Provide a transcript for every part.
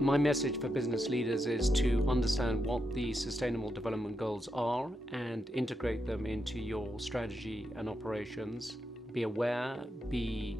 My message for business leaders is to understand what the Sustainable Development Goals are and integrate them into your strategy and operations. Be aware, be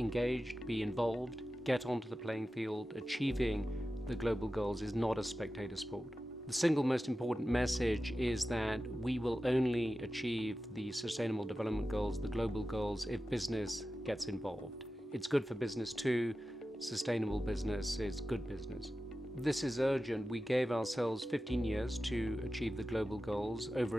engaged, be involved, get onto the playing field. Achieving the global goals is not a spectator sport. The single most important message is that we will only achieve the Sustainable Development Goals, the global goals, if business gets involved. It's good for business too sustainable business is good business. This is urgent. We gave ourselves 15 years to achieve the global goals. Over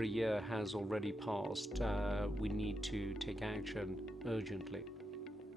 a year has already passed. Uh, we need to take action urgently.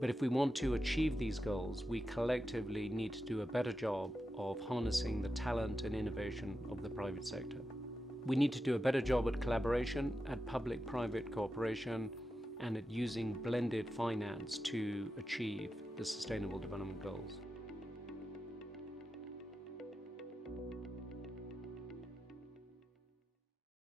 But if we want to achieve these goals, we collectively need to do a better job of harnessing the talent and innovation of the private sector. We need to do a better job at collaboration, at public private cooperation, and at using blended finance to achieve the Sustainable Development Goals.